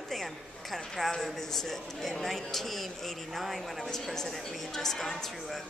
one thing I'm kind of proud of is that in 1989, when I was president, we had just gone through a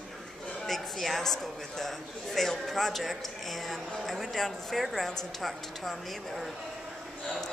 big fiasco with a failed project, and I went down to the fairgrounds and talked to Tom Neely, or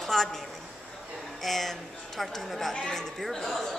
Claude Neely, and talked to him about doing the beer booth.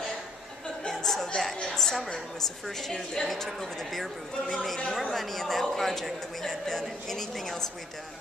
And so that summer was the first year that we took over the beer booth. We made more money in that project than we had done in anything else we'd done.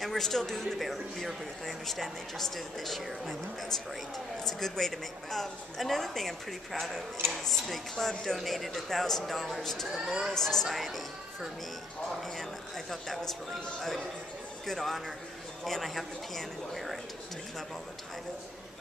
And we're still doing the beer, beer booth. I understand they just did it this year, and I think that's great. It's a good way to make money. Um, another thing I'm pretty proud of is the club donated $1,000 to the Laurel Society for me, and I thought that was really a good honor. And I have the pin and wear it to the club all the time.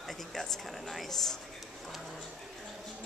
I think that's kind of nice.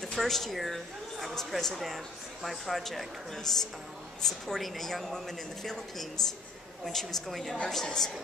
The first year I was president, my project was um, supporting a young woman in the Philippines when she was going to nursing school.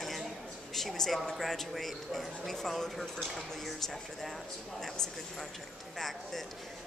And she was able to graduate, and we followed her for a couple of years after that. That was a good project. The fact that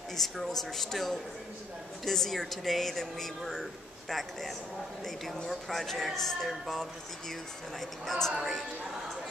these girls are still busier today than we were back then. They do more projects, they're involved with the youth, and I think that's great.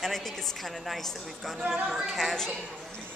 And I think it's kind of nice that we've gone a little more casual.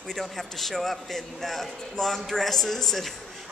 We don't have to show up in uh, long dresses and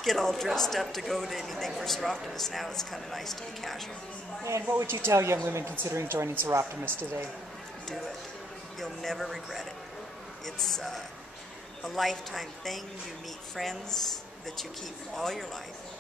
get all dressed up to go to anything for Soroptimist now. It's kind of nice to be casual. And what would you tell young women considering joining Soroptimist today? Do it. You'll never regret it. It's uh, a lifetime thing. You meet friends that you keep all your life.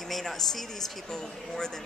You may not see these people more than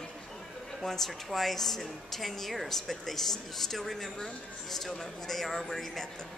once or twice in 10 years, but they, you still remember them. You still know who they are, where you met them.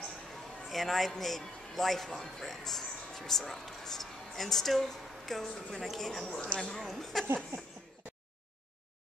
And I've made lifelong friends through Soroptimist. And still go when I can, when I'm home.